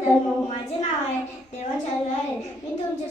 धर्म माझे नाव आहे देवाचार्य आहे मी तुमचे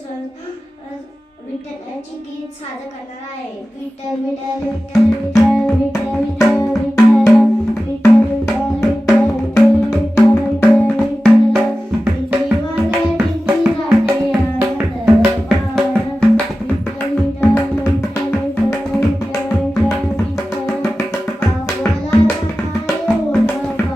विठ्ठलाची गीत सादर करणार आहे. विठ्ठल विठ्ठल विठ्ठल विठ्ठल.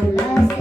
Thank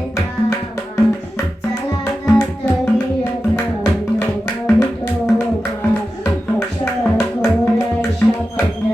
you.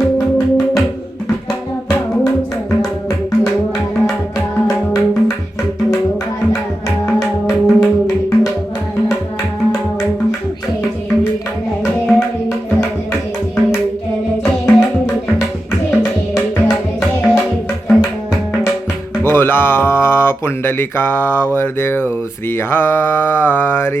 बोला पुंडलिकावर देव श्रीहारी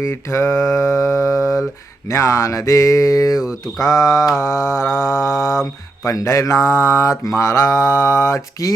विठल ज्ञानदेव तुकाराम पंढरनाथ महाराज की